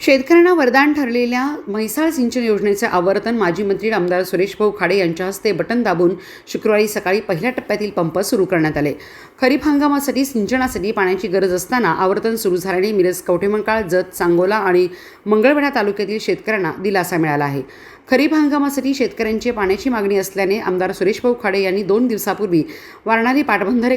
शेतकऱ्यांना वरदान ठरलेल्या म्हैसाळ सिंचन योजनेचे आवर्तन माजी मंत्री आमदार सुरेश भाऊ खाडे यांच्या हस्ते बटन दाबून शुक्रवारी सकाळी पहिल्या टप्प्यातील पंप सुरू करण्यात आले. खरीप हंगामासाठी सिंचनासाठी पाण्याची गरज असताना आवर्तन सुरू झाल्याने मिरज कवठेमंकाळ जत सांगोला आणि मंगळवेढा तालुक्यातील शेतकऱ्यांना दिलासा मिळाला आहे. खरीप हंगामासाठी शेतकऱ्यांची पाण्याची मागणी असल्याने आमदार सुरेश भाऊ खाडे यांनी दोन दिवसापूर्वी वारणारी पाटबंधारे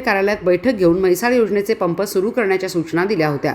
कार्यालयात बैठक घेऊन म्हैसाळ योजनेचे पंप सुरू करण्याच्या सूचना दिल्या होत्या.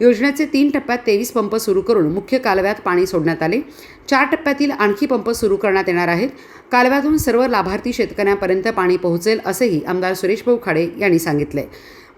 योजनेचे तीन टप्प्यात तेवीस पंप सुरू करून मुख्य कालव्यात पाणी सोडण्यात आले. चार टप्प्यातील आणखी पंप सुरू करण्यात येणार आहेत. कालव्यातून सर्व लाभार्थी शेतकऱ्यांपर्यंत पाणी पोहोचेल असेही आमदार सुरेश भाऊ खाडे यांनी सांगितले.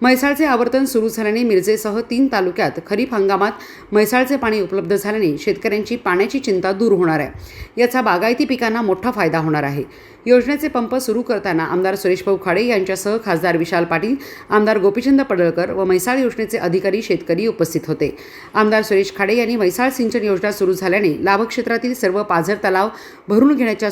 म्हैसाळचे आवर्तन सुरू झाल्याने मिरजेसह तीन तालुक्यात खरीप हंगामात म्हैसाळचे पाणी उपलब्ध झाल्याने शेतकऱ्यांची पाण्याची चिंता दूर होणार आहे. याचा बागायती पिकांना मोठा फायदा होणार आहे. योजनेचे पंप सुरू करताना आमदार सुरेश भाऊ खाडे यांच्यासह खासदार विशाल पाटील आमदार गोपीचंद पडळकर व म्हैसाळ योजनेचे अधिकारी शेतकरी उपस्थित होते. आमदार सुरेश खाडे यांनी म्हैसाळ सिंचन योजना सुरू झाल्याने लाभक्षेत्रातील सर्व पाझर तलाव भरून घेण्याच्या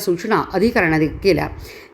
सूचना अधिकाऱ्यांना केल्या.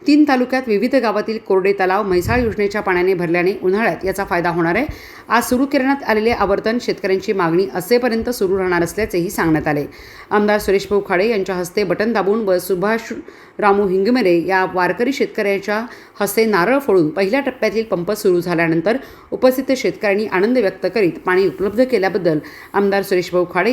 तीन तालुक्यात विविध गावातील कोरडे तलाव म्हैसाळ योजनेच्या पाण्याने भरल्याने उन्हाळ्यात याचा फायदा होणार आहे. आज सुरू करण्यात आलेले आवर्तन शेतकऱ्यांची मागणी असेपर्यंत सुरू राहणार असल्याचेही सांगण्यात आले. आमदार सुरेश भाऊ खाडे यांच्या हस्ते बटन दाबून व सुभाष रामू हिंगमेरे या वारकरी शेतकऱ्याच्या हस्ते नारळ फोडून पहिल्या टप्प्यातील पंप सुरू झाल्यानंतर उपस्थित शेतकऱ्यांनी आनंद व्यक्त करीत पाणी उपलब्ध केल्याबद्दल आमदार सुरेश भाऊ खाडे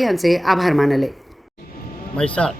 यांचे आभार मानले. म्हैसाळ.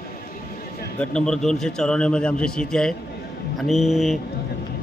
गट नंबर दोनशे चौऱ्याण्णवमध्ये आमची शेती आहे. आणि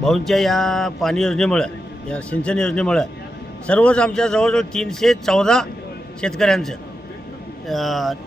भाऊंच्या या पाणी योजनेमुळं या सिंचन योजनेमुळं सर्वच आमच्या जवळजवळ तीनशे चौदा शेतकऱ्यांचं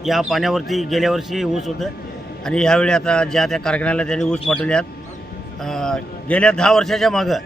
या पाण्यावरती गेल्या वर्षी ऊस होतं. आणि ह्यावेळी आता ज्या त्या कारखान्याला त्यांनी ऊस पाठवल्यात आहेत गेल्या दहा वर्षाच्या मागं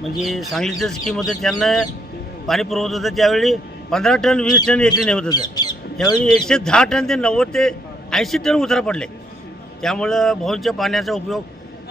म्हणजे सांगलीचं स्कीम होतं त्यांना पाणी पुरवत होतं त्यावेळी पंधरा टन वीस टन एकरी नेवत होतं त्यावेळी एकशे दहा टन ते नव्वद ते ऐंशी टन उतरा पडले. त्यामुळं भाऊंच्या पाण्याचा उपयोग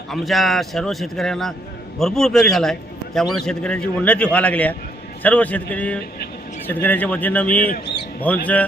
आमच्या सर्व शेतकऱ्यांना भरपूर उपयोग झाला आहे. त्यामुळे शेतकऱ्यांची उन्नती व्हायला लागल्या सर्व शेतकरी शेतकऱ्यांच्या वतीनं मी भाऊंचं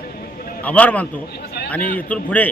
आभार मानतो. आणि इथून पुढे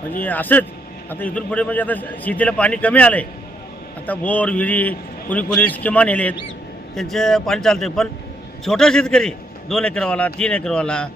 म्हणजे असंच आता इथून पुढे म्हणजे आता शेतीला पाणी कमी आलं आहे आता बोर विहिरी कुणी कुणी स्किमा नेलेत त्यांचं पाणी चालतं आहे पण छोटा शेतकरी दोन एकरवाला तीन एकरवाला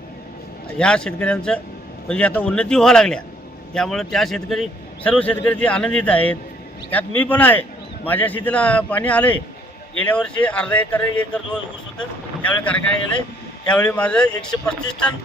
ह्या शेतकऱ्यांचं म्हणजे आता उन्नती व्हावं लागल्या. त्यामुळं त्या शेतकरी सर्व शेतकरी ते आनंदित आहेत त्यात मी पण आहे. माझ्या शेतीला पाणी आलं आहे गेल्या वर्षी अर्धा एकर एकर दोन ऊस होतं त्यावेळी कारखान्यात गेलं. त्यावेळी माझं एकशे पस्तीस टन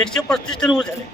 एकशे पस्तीस टन ऊस झाले.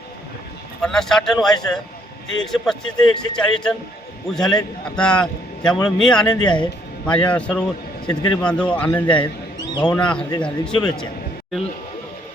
पन्नास साठ टन व्हायचं ते एकशे पस्तीस ते एकशे चाळीस टन ऊस झाले. आता त्यामुळे मी आनंदी आहे. माझ्या सर्व शेतकरी बांधव आनंदी आहेत. भावना हार्दिक हार्दिक शुभेच्छा.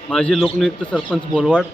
माझी लोकनियुक्त सरपंच बोलवाड.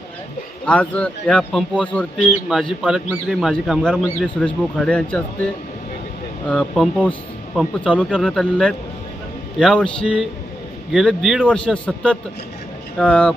आज या पंप हाऊसवरती माजी पालकमंत्री माजी कामगार मंत्री सुरेशभाऊ खाडे यांच्या हस्ते पंप हाऊस पंप चालू करण्यात आलेले आहेत. यावर्षी गेले दीड वर्ष सतत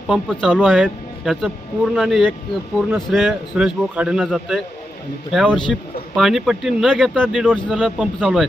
पंप चालू आहेत. याचं पूर्ण आणि एक पूर्ण श्रेय सुरेश भाऊ खाडेंना जातं आहे यावर्षी पाणीपट्टी न घेता दीड वर्ष झालं पंप चालू आहेत.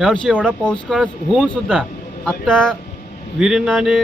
यावर्षी एवढा पाऊस काळ होऊन सुद्धा आत्ता विहिरींना आणि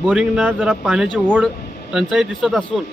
बोरिंगना जरा पाण्याची ओढ टंचाई दिसत असून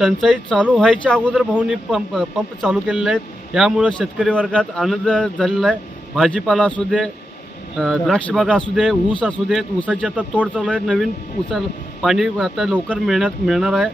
टंचाई चालू व्हायच्या अगोदर भाऊनी पंप पंप चालू केलेले आहेत. यामुळं शेतकरी वर्गात आनंद झालेला आहे. भाजीपाला असू दे अ, द्राक्ष बागा असू दे ऊस असू देत ऊसाची आता तोड चालू आहे नवीन ऊसाला पाणी आता लवकर मिळण्यात मिळणार आहे.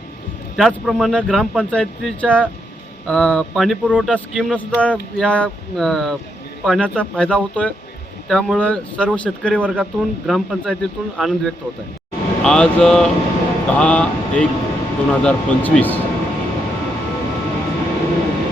त्याचप्रमाणे ग्रामपंचायतीच्या पाणी पाणीपुरवठा स्कीमनंसुद्धा या पाण्याचा फायदा होतो आहे त्यामुळं सर्व शेतकरी वर्गातून ग्रामपंचायतीतून आनंद व्यक्त होत आहे. आज दहा एक दोन हजार पंचवीस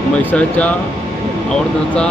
म्हैसाळच्या आवर्तनाचा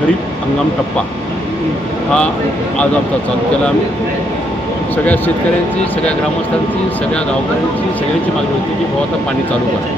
खरीप हंगाम टप्पा हा आज आमचा चालू केला आम्ही. सगळ्या शेतकऱ्यांची सगळ्या ग्रामस्थांची सगळ्या गावकऱ्यांची सगळ्यांची मागणी होती की भाऊ आता पाणी चालू करा.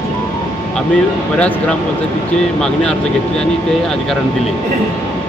आम्ही बऱ्याच ग्रामपंचायतीचे मागणी अर्ज घेतले आणि ते अधिकाऱ्यांना दिले.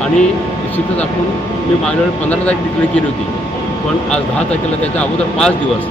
आणि निश्चितच आपण मी मागल्या वेळी पंधरा तारीख डिक्लेअर केली होती. पण आज दहा तारखेला त्याच्या अगोदर पाच दिवस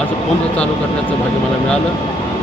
आज पंप चालू करण्याचं भाग्य मला मिळालं.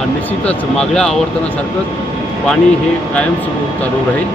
आणि निश्चितच मागल्या आवर्तनासारखंच पाणी हे कायम सुरू चालू राहील.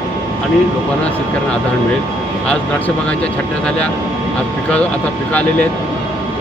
आणि लोकांना शेतकऱ्यांना आधार मिळेल. आज द्राक्षबागांच्या छाटण्या झाल्या. आज पिकं आता पिकं आलेले आहेत.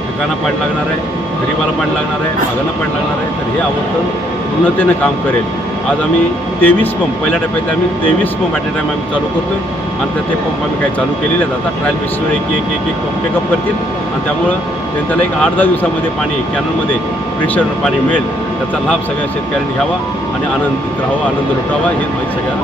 पिकांना पाणी लागणार आहे गरीबाला पाणी लागणार आहे बागांना पाणी लागणार आहे. तर हे आवर्तन पूर्णतेनं काम करेल. आज आम्ही तेवीस पंप पहिल्या टप्प्यात आम्ही तेवीस पंप ॲट ए टाईम आम्ही चालू करतो आहे आणि त्या ते पंप आम्ही काही चालू केलेले आहेत. आता ट्रायल बेसिसवर एक एक एक एक पंप पिकअप करतील. आणि त्यामुळं त्यांच्याला एक आठ दहा दिवसामध्ये पाणी कॅनलमध्ये प्रेशरनं पाणी मिळेल. त्याचा लाभ सगळ्या शेतकऱ्यांनी घ्यावा आणि आनंदित राहावा आनंद लुटावा हे माझी सगळ्या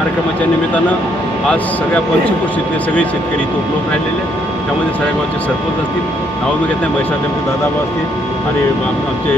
कार्यक्रमाच्या निमित्तानं आज सगळ्या पंचकृषीतले सगळे शेतकरी इथं उपलब्ध राहिलेले आहेत. त्यामध्ये सगळ्या गावचे सरपंच असतील नावं मी घेत नाही म्हैसाळचे आमचे दादाबा असतील आणि आमचे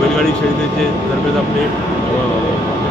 बैलगाडी शर्यतीचे दरम्यान आपले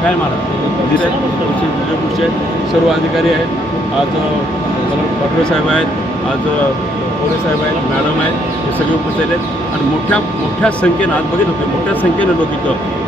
काय महाराज दिस आहेत सर्व अधिकारी आहेत. आज अं, साहेब आहेत आज अं, पोरे साहेब आहेत मॅडम आहेत हे सगळे उपस्थित आहेत. आणि मोठ्या मोठ्या संख्येनं आज बघित होते मोठ्या संख्येनं लोक इथं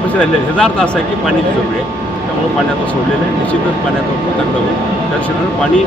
उपस्थित राहिले आहेत. ह्याचा अर्थ असा आहे की पाणी जरुरी आहे. त्यामुळे पाणी सोडलेलं आहे. निश्चितच पाण्याचा उपयोग चांगला होईल. त्या दृष्टीनं पाणी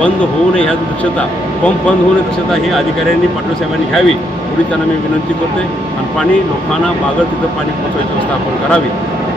बंद होऊ नये ह्या दक्षता पंप बंद होऊ नये दक्षता ही अधिकाऱ्यांनी पाटील साहेबांनी घ्यावी. एवढी त्यांना मी विनंती करते आणि पाणी लोकांना मागं तिथं पाणी पोचवायची व्यवस्था आपण करावी.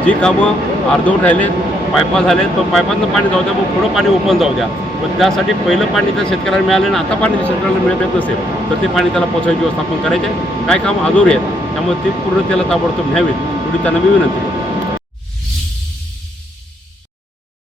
जी कामं अर्धवट राहिलेत पायपा झालेत तर पायपातनं पाणी जाऊ द्या मग पुढं पाणी ओपन जाऊ द्या. पण त्यासाठी पहिलं पाणी त्या शेतकऱ्याला मिळालं आणि आता पाणी शेतकऱ्याला मिळत नसेल तर ते पाणी त्याला पोचवायची व्यवस्थापन करायचे. काय काम अधुरी आहेत त्यामुळे ते पूर्ण त्याला ताबडतोब न्यावेत. एवढी त्यांना मी विनंती